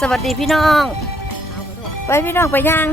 สวัสดีพี่น้อง ไปพี่น้องไปย่าง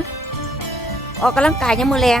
ออกกำลังกายยามมือแรง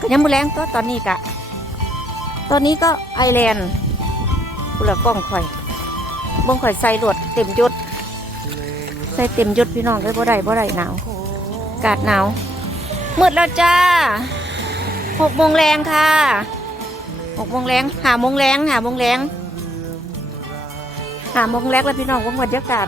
ก็ยามมือแรงตัวตอนนี้กะ ตอนนี้ก็ไอแลนด์กุละกล้องข่อยบ้องข่อยใส่รวดเต็มยศใส่เต็มยศพี่น้องเลยบ่ได้บ่ได้หนาวอากาศหนาวมืดแล้วจ้าหกโมงแรงค่ะหกโมงแรงหาโมงแรงหาโมงแรงหาโมงแรงแล้วพี่น้องว่าบรรยากาศ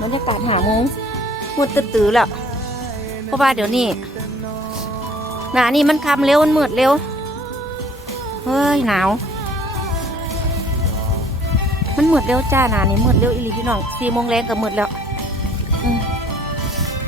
บรรยากาศหาโมงมืดตื้อๆแล้วเพราะว่าเดี๋ยวนี้หนานี่มันคำเร็วมันมืดเร็ว เฮ้ยหนาว มันมืดเร็วจ้าหนานี่มืดเร็วอีหลีพี่น้องสี่โมงแรงก็มืดแล้ว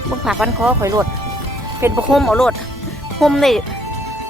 มึงผ่าพันคอข่อยโลดเป็นประคมเอาโลดห่มได้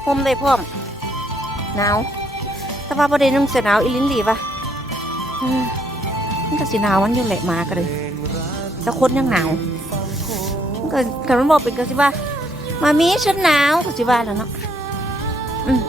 ห่มได้พร้อม หนาว แต่ว่าประเด็นนุ่งเสียหนาวอีลินหลีปะอืม มันก็สิหนาวมันอยู่แหละมากเลยแต่คนยังหนาวมันก็คันมันบอกเป็นก็สิว่า มามีฉันหนาวก็สิว่าแล้วเนาะอืม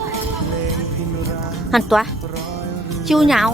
หันตัวชิวหนาว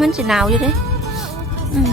มันสิหนาวอยู่เด้อืม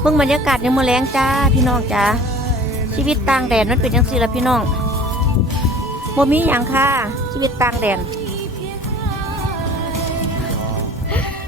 เบิ่งบรรยากาศยังมาแรงจ้าพี่น้องจ้าชีวิตต่างแดนมันเป็นยังสิละพี่น้องบ่มีอย่างค่ะชีวิตต่างแดน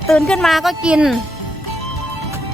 ตื่นขึ้นมาก็กิน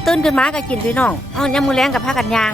ตื่นขึ้นมาก็กินพี่น้องเอยังมือแรงกับผ้ากันยาง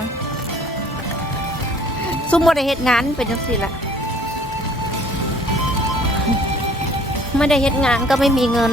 ซุ่มบ่ได้เฮ็ดงานเป็นยังสิละไม่ได้เฮ็ดงานก็ไม่มีเงิน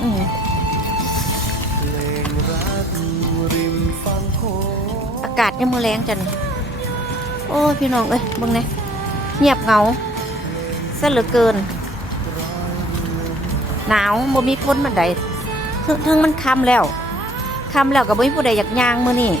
อืมอากาศยังมือแรงจันโอ้พี่น้องเอ้ยเบิ่งเนี่ยเงียบเหงาซะเหลือเกิน หนาวบ่มีคนมันใดถึงถึงมันคำแล้วคำแล้วก็บ่มีผู้ใดอยากย่างมื้อนี้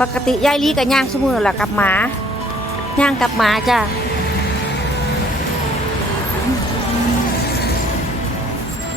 ปกติยายลีก็ย่างซุมื้อล่ะกับหมาย่างกับหมาจ้า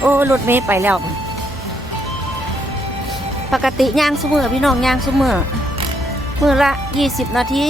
โอ้รถเมย์ไปแล้ว ปกติย่างสมือพี่น้องย่างสมือมือละยี่สิบนาที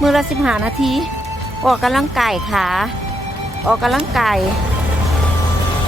มือละสิบห้านาทีออกกำลังกายขาออกกำลังกาย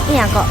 นี่ย่างก็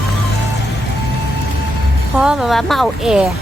เพราะแบบว่ามาเอาแอร์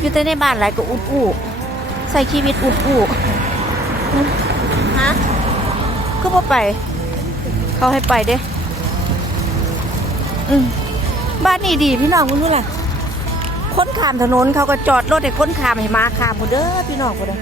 อยู่แต่ในบ้านหลายก็อุดอู้ใส่ชีวิตอุดอู้ฮะก็พอไป เขาให้ไปเด้อืมบ้านนี่ดีพี่น้องคุณรู้ล่ะคนขามถนนเขาก็จอดรถให้คนขามให้มาขามหมดเด้อพี่น้องหมดเด้อ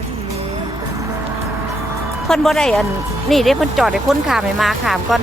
เพิ่นบ่ได้อัน นี่เด้เพิ่นจอดให้คนขามให้มาขามก่อน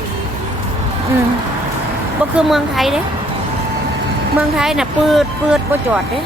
อืม บ่คือเมืองไทยเด้ เมืองไทยน่ะปืดปืดบ่จอดเด้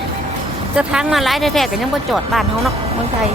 จะทางมาหลายแท้ๆก็ยังบ่จอดบ้านเฮาเนาะเมืองไทย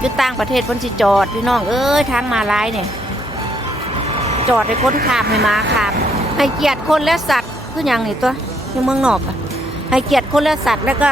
อยู่ต่างประเทศเพิ่นสิจอดพี่น้องเอ้ยทางมาหลายเนี่ย จอดให้คนขามให้มาขามให้เกียรติคนและสัตว์คืออย่างนี้ตัวในเมืองนอกอะให้เกียรติคนและสัตว์แล้วก็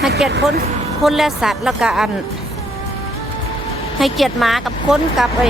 ให้เกียรติคนคนและสัตว์แล้วก็อัน ให้เกียรติหมากับคนกับไอ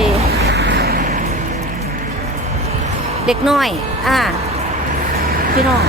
เด็กน้อย อ่า พี่น้อง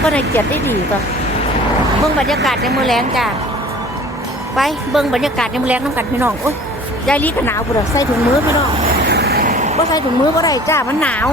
ก็ให้เกียรติได้ดีตัวเบิ่งบรรยากาศในมือแรงจ้าไปเบิ่งบรรยากาศในมือแรงน้ำกันพี่น้องโอ้ยยายลีก็หนาวปุ่นใส่ถุงมือพี่น้องว่าใส่ถุงมือว่าได้จ้ามันหนาว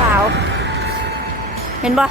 สาว เห็นบ่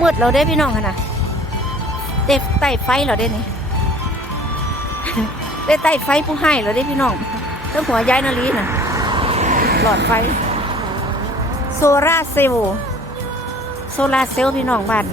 มืดเราได้พี่น้องค่ะนะเต็ไต่ไฟเราได้นี่ ได้ไต่ไฟผู้ให้เราได้พี่น้องเรื่องหัวย้ายนาลีน่ะ หลอดไฟ โซล่าเซลล์โซล่าเซลล์พี่น้องบ้าน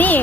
นี่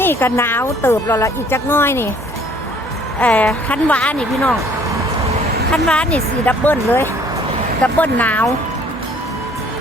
นี่ก็หนาวเติบเราละอีกจักน้อยนี่เอ่อคันวานี่พี่น้องคันวานี่สีดับเบิลเลยดับเบิลหนาว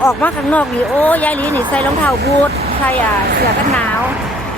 ออกมาข้างนอกนี่โอ้ยายลีนี่ใส่รองเท้าบูทใส่อ่าเสื้อกันหนาว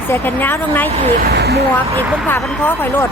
สื้อกันหนาวตรงไหนอีก หมวกอีกบนผ้าบนคอคอยโลด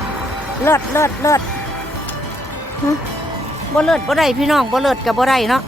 เลิศเลิศเลิศบ่เลิศบ่ได้พี่น้องบ่เลิศกับบ่ได้เนาะ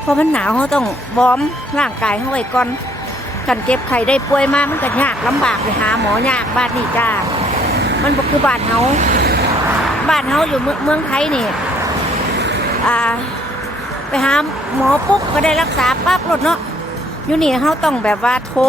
เพราะมันหนาวเขาต้องบอมร่างกายเขาไว้ก่อนกันเก็บไข่ได้ป่วยมากมันก็ยากลำบากไปหาหมอยากบ้านนี่จ้า มันบอกคือบ้านเฮาบ้านเฮาอยู่เมืองเมืองไทยนี่อ่าไปหาหมอปุ๊บก็ได้รักษาปั๊บรถเนาะอยู่นี่เฮาต้องแบบว่าโทร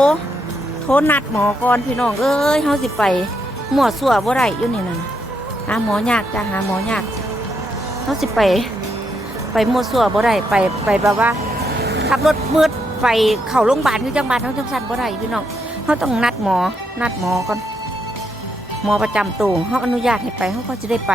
โทรนัดหมอก่อนพี่น้องเอ้ยเฮาสิไปหมอสัวบ่ได้อยู่นี่นะหาหมอยากจ้ะหาหมอยากเขาสิไป ไปหมอสัวบ่ได้ไปไปแบบว่า ขับรถมืดไปเข้าโรงพยาบาลคือจังหวัดเขาจังสันบ่ได้พี่น้องเขาต้องนัดหมอนัดหมอก่อนหมอประจำตัวเขาอนุญาตให้ไปเขาก็จะได้ไป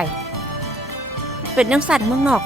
เป็นจังสั่นเมืองนอก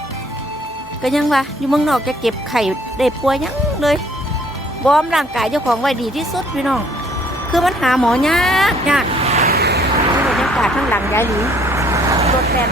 ก็ยังว่าอยู่เมืองนอกจะเก็บไข่ได้ป่วยยังเลยวอร์มร่างกายเจ้าของไว้ดีที่สุดพี่น้อง คือมันหาหมอยากยากนี่บรรยากาศข้างหลังยายหลีรถแล่น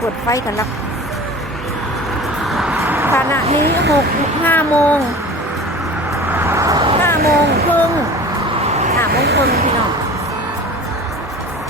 ปิดไฟกันแล้วขณะนี้หกห้าโมงห้าโมงครึ่งห้าโมงครึ่งพี่น้อง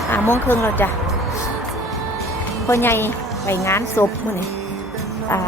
ห้าโมงครึ่งเราจะพ่อใหญ่ไปงานศพมื่อนี้อ่า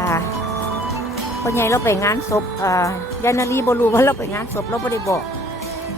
พ่อใหญ่เราไปงานศพอ่ายายนาลีบรูว่าเราไปงานศพเราไม่ได้บอก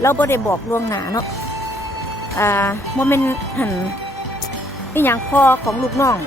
เราบ่ได้บอกล่วงหน้าเนาะอ่าโมเมนหันนี่อย่างพ่อของลูกน้อง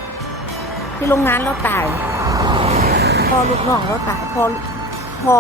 ที่โรงงานเราตายพ่อลูกน้องเราตายพ่อพ่อ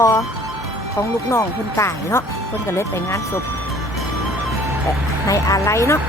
ของลูกน้องคนตายเนาะคนก็เลยไปงานศพในอะไรเนาะ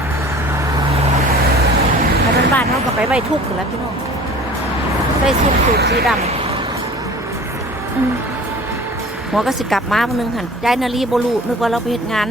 แต่บ้านบ้านเขาก็ไปใบทุกข์แล้วพี่น้องใส่ชุดสูทสีดำอืม หัวก็สิกลับมาพนนึงหันยายนาลีบลูนึกว่าเราไปเห็นงาน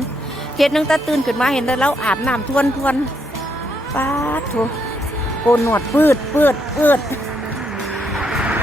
เห็นนึงตาตื่นขึ้นมาเห็นแต่เราอาบน้ำทวนทวนป้าดโถโกนหนวดปืดปืดปืด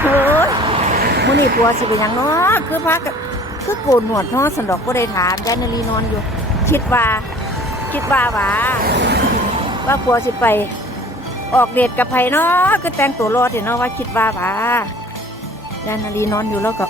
เฮ้ยมื้อนี้ผัวสิเป็นยังเนาะคือพักคือโกนหนวดเนาะสันดอกก็ได้ถามยายนาลีนอนอยู่ คิดว่า คิดว่าว่าว่าผัวสิไป ออกเดทกับไผเนาะคือแต่งตัวรอดเนาะว่าคิดว่าว่ายายนาลีนอนอยู่แล้วก็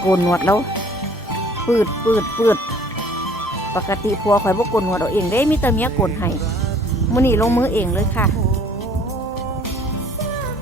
โกนหนวดแล้วปืดปืดปืดปกติผัวข่อยบ่โกนหนวดเอาเองได้มีแต่เมียโกนให้มื้อนี้ลงมือเองเลยค่ะ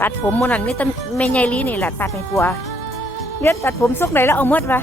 ตัดผมมื้อนั้นมีแต่แม่ใหญ่ลีนี่แหละตัดให้ผัวเลี้ยนตัดผมสุกไหนแล้วเอาหมดวะ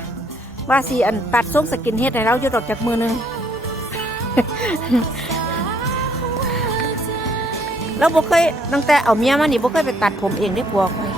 ว่าสิอันตัดทรงสกินเฮ็ดให้เราอยู่ดอกจากมือหนึงเราบ่เคยตั้งแต่เอาเมียมานี่บ่เคยไปตัดผมเองได้ผัวข่อย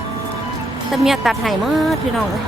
แต่เมียตัดให้หมดพี่น้องเอ้ย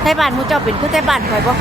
ไทยบ้านมูเจ้าเป็นคือไทยบ้านข่อยบ่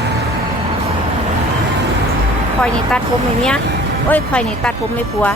ข่อยนี่ตัดผมไม่เนี้ยโอ้ยข่อยนี่ตัดผมไม่ผัว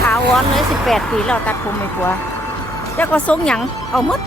ขาวอ้อนเลยสิบแปดปีแล้วตัดผมไม่ผัวเจ้าก็ทรงหยังเอามด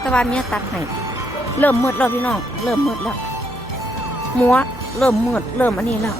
แต่ว่าเมียตัดให้เริ่มมืดแล้วพี่น้องเริ่มมืดแล้วมัวเริ่มมืดเริ่มอันนี้แล้ว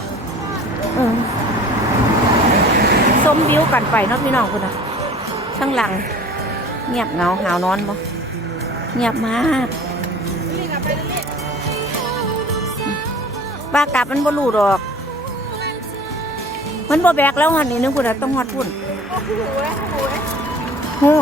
เออส้มบิ้วกันไปเนาะพี่น้องคุณนะข้างหลัง เงียบเงาหาวนอนบ่เงียบมากบ้ากลับมันบ่รู้ดอก มันบ่แบกแล้วหันนี่นึงคุณต้องฮอดพุ่นฮู้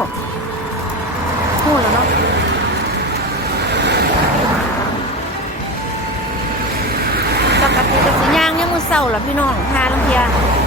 ฮู้แล้วเนาะปกติก็สิย่างเนี่ยามมือเศร้าล่ะพี่น้องพาลังเทีย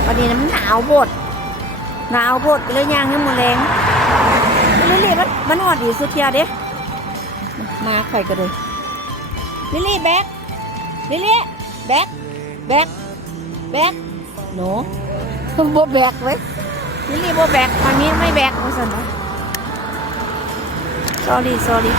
วันนี้น่ะมันหนาวโพดหนาวโพดก็เลยย่างเนี่ยามมือแรง ลิลี่มันมันฮอดดีสุดเทียเด้มาไข่ก็เลยลิลี่แบกลิลี่แบกแบกแบกหนูโบแบกไว้ยลิลี่โบแบกวันนี้ไม่แบกว่าสันนะ sorry sorry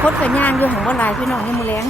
พดกับย่างอยู่ของว่าลายพี่น้องยังมือแรง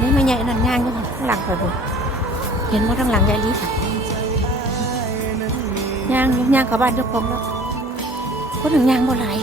นี่ไม่ใหญ่นั่นย่างอยู่ข้างหลังไปบุเห็นว่าข้างหลังยายลิย่างอยู่ย่างเขาบ้านเจ้าของแล้ว คนหนึ่งยางบ่หลย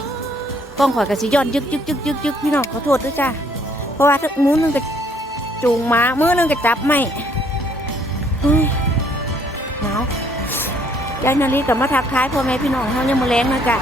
กล้องข่อยกับสิย้อนยึกยึกยึกยึกยึกพี่น้องขอโทษด้วยจ้าเพราะว่าถ้ามือนึงก็จูงม้ามือนึงก็จับไม่เฮ้ยหนาวยายนาลีกับมาทักทายพ่อแม่พี่น้องเฮายังมือแรงนะจ๊ะ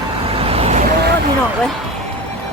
พี่น้องเอ้ย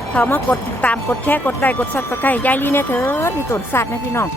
เขามากดติดตามกดแชร์กดไลค์กดซับสไครต์ยายลีเนี่ยเถอะนี่ตนสัตว์นะพี่น้อง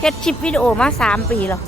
เฮ็ดคลิปวิดีโอมาสามปีแล้ว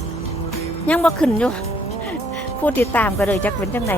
ยังบ่ขึ้นอยู่ ผู้ติดตามก็เลยจักเป็นจังได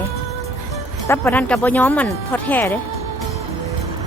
แต่ปนันกับบย้อมมันทอดแท้เด้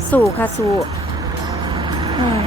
สู้ค่ะสู้อืม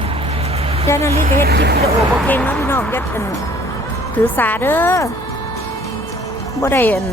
เจ้าน้าที่ก็เฮ็ดคลิปวิดีโอบ่เก่งเนาะพี่น้องยัดอันถือสาเด้อบ่ได้อัน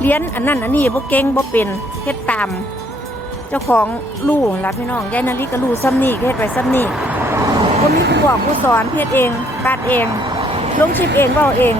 เรียนอันนั้นอันนี้บ่เก่งบ่เป็นเฮ็ดตามเจ้าของรู้ล่ะพี่น้องยายนาลีก็รู้ซ้ำนี่ก็เฮ็ดไปซ้ำนี่บ่มีผู้บอกผู้สอนเฮ็ดเองตัดเองลงคลิปเองเว้าเอง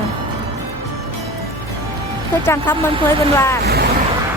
คือจังคำมันเคยเป็นว่า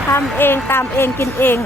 ทำเองตามเองกินเอง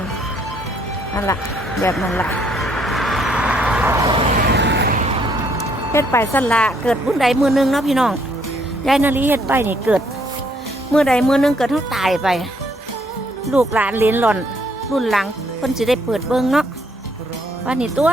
นั่นละแบบนั้นละเฮ็ดไปสั่นละเกิดบุญใดมือหนึงเนาะพี่น้องยายนาลีเฮ็ดไปนี่เกิดมือใดมือหนึงเกิดเท่าตายไป ลูกหลานเหลนหล่อนรุ่นหลังเพิ่นสิได้เปิดเบิ่งเนาะว่านี่ตัว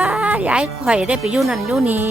ยายข่อยได้ไปอยู่นั่นอยู่นี่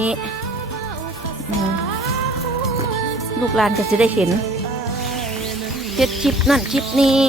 อืมลูกหลานก็สิได้เห็นเฮ็ดคลิปนั่นคลิปนี้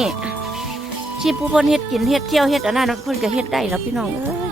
คลิปผู้เพิ่นเฮ็ดกินเฮ็ดเที่ยวเฮ็ดอันนั้นเพิ่นก็เฮ็ดได้แล้วพี่น้องเอ้ย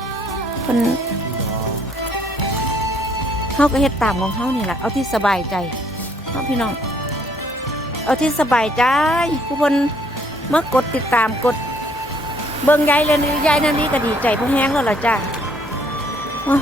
เพิ่นเฮาก็เฮ็ดตามของเฮานี่แหละเอาที่สบายใจเนาะพี่น้อง เอาที่สบายใจผู้เพิ่นมากดติดตามกด เบิ่งยายเลยยายนั่นนี่ก็ดีใจพอแห้งแล้วล่ะจ้าว้า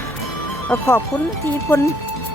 ก็ขอบคุณที่เพิ่น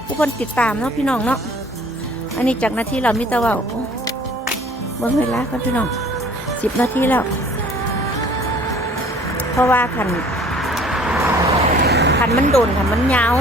ผู้เพิ่นติดตามเนาะพี่น้องเนาะอันนี้จากนาทีเรามีตะว่าเบิ่งเวลากันพี่น้องสิบนาทีแล้ว เพราะว่าขันขันมันโดนขันมันยาว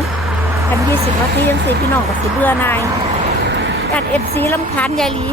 ขันยี่สิบนาทียังสิพี่น้องก็สิเบื่อนายการเอฟซีลำคาญยายลี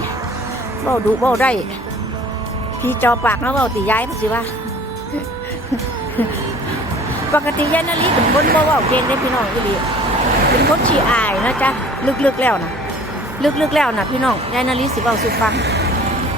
เบาดุเบาได้พี่จอปากแล้วเบาตีย้ายมาสิว่าปกติยายนาลีเป็นคนบ่เว้าเก่งได้พี่น้องอีหลีเป็นคนขี้อายนะจ๊ะลึกๆแล้วนะลึกๆแล้วนะพี่น้องยายนาลีสิเว้าสู่ฟัง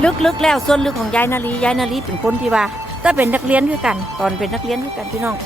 ลึกๆแล้วส่วนลึกของยายนาลียายนาลีเป็นคนที่ว่า ถ้าเป็นนักเรียนด้วยกัน ตอนเป็นนักเรียนด้วยกันพี่น้อง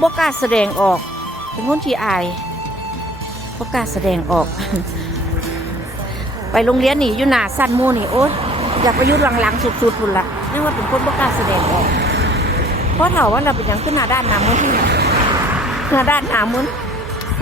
บกล้าแสดงออก เป็นคนที่อายบกล้าแสดงออก ไปโรงเรียนนี่อยู่หนาสั้นมูนี่โอ๊ยอยากไปยุ่หลังๆสุดๆพุ่นละนั่นว่าเป็นคนบกล้าแสดงออกเพราะเถาว่าเราเป็นยังขึ้นหน้าด้านหนามุนที่หน้าด้านหนามุน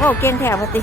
ว่าเก่งแถวปฏิ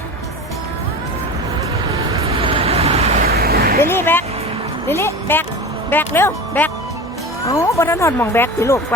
ลิลี่แบกลิลี่แบกแบกเร็วแบก เอ้าบนถนนมองแบกสิลูกไป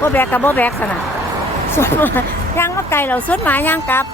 บ่แบกกับบ่แบกสนะส่วนมาย่างมาไกลเราส่วนมาย่างกลับ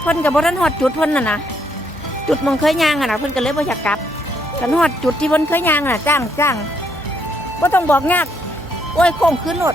เพิ่นกับบนถนนจุดเพิ่นน่ะนะจุดมองเคยย่างอะนะเพิ่นก็เลยบ่อยากกลับกันหอดจุดที่เพิ่นเคยย่างอะนะจ้างจ้างก็ต้องบอกยากโอ้ยโค้งขึ้นรถ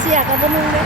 เสียกับบนึงเลย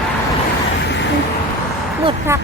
หมดครับ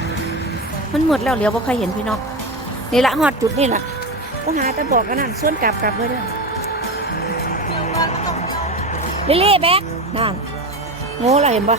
มันหมดแล้วเหลียวบ่ใครเห็นพี่น้องนี่ละหอดจุดนี่แหละ ก็หาแต่บอกกันนั่นส่วนกลับกลับเลยเด้อลิลลี่แบ็กนั่นโง่ละเห็นปะ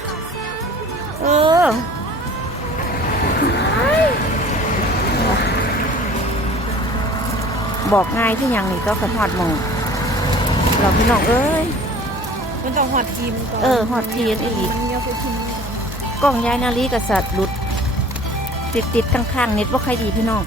เออบอกง่ายที่ยังนี่ก็ขันหอดหมองเราพี่น้องเอ้ยมันต้องหอดทีมก่อนเออหอดทีนอีหลีมันเยอะไปทีมกล้องยายนาลีกับสัตว์หลุด ติดติดๆข้างๆเน็ตว่าใครดีพี่น้อง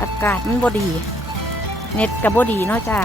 อากาศมันบ่ดี เน็ตกับบ่ดีเนาะจ้า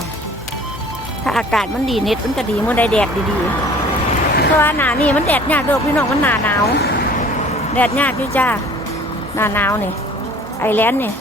ถ้าอากาศมันดีเน็ตมันก็ดีเมื่อใดแดดดีๆเพราะว่าหนานี่มันแดดยากเด้อพี่น้องมันหนาหนาว แดดยากอยู่จ้าหนาหนาวเนี่ยไอแลนด์เนี่ย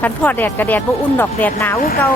คันพ่อแดดกับแดดบ่อุ่นดอกแดดหนาวเก่า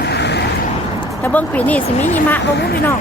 แต่เบิ่งปีนี้สิมีหิมะบ่รู้พี่น้อง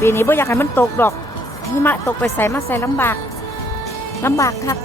ปีนี้บ่อยากให้มันตกดอกหิมะตกไปใส่มาใส่ลำบากลำบากครับ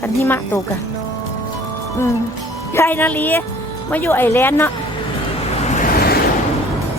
อันหิมะตกอะ อืมยายนาลีมาอยู่ไอแลนด์เนาะ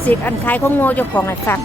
สิกอันขายของโง่เจ้าของไอ้ฟัง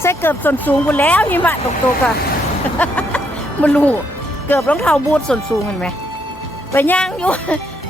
ใส่เกือบส่วนสูงหมดแล้วหิมะตกตกะมันรู้เกือบรองเท้าบูทส่วนสูงเห็นไหมไปย่างอยู่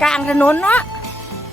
กลางถนนเนาะ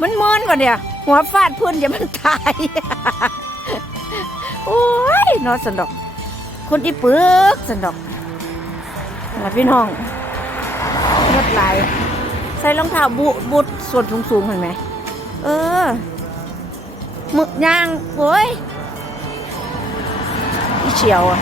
มันเมินกว่าเนี่ย หัวฟาดพื้นอย่ามันตายโอ้ยนอนสันดอก คนที่ปึกสันดอกนะพี่น้องเลือดไหล ใส่รองเท้าบูบูทส่วนสูงสูงๆเห็นไหม เออมึกย่างโอ้ยอีเฉียวอะ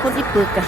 คนที่ปึกอะ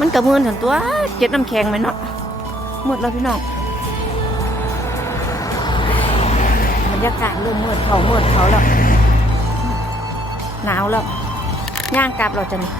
มันกระมือนถึงตัวเจ็ดน้ำแข็งไหมเนาะหมดแล้วพี่น้องบรรยากาศเริ่มมืดเขามืดเขาแล้วหนาวแล้วย่างกลับเราจะนี่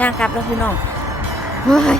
ย่างกลับแล้วพี่น้องเฮ้ย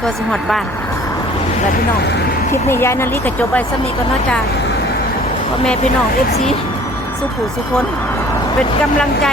ตัวสิหอดบ้าน แล้วพี่น้องคลิปนี้ยายนาลีกระจบไปสมีก่อนเนาจ้าพ่อแม่พี่น้องเอฟซีสุขูสุคนเป็นกำลังใจ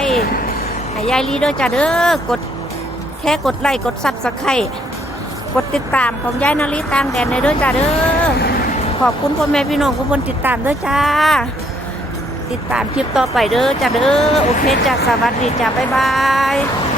ให้ยายลีเด้อจ้าเด้อกดแค่กดไลค์กดซับสไครต์กดติดตามของยายนาลีต่างแดนในเด้อจ้าเด้อขอบคุณพ่อแม่พี่น้องทุกคนติดตามเด้อจ้า ติดตามคลิปต่อไปเด้อจ้าเด้อโอเคจ้าสวัสดีจ้าบ๊ายบาย